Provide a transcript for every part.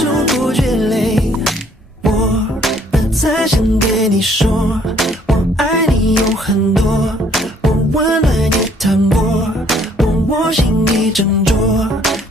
就不觉累。我那再想对你说我爱你有很多，我温暖也谈过，我我心已斟酌，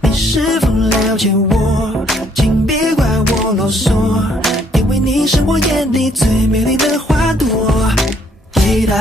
你是否了解我？请别怪我啰嗦，因为你是我眼里最美丽的花朵。味道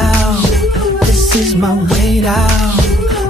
，This is my 味道，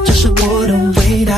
这是我的味道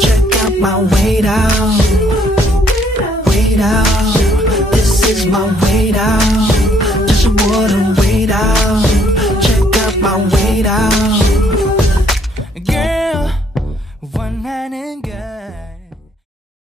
，Check out my 味道。Is my 味道，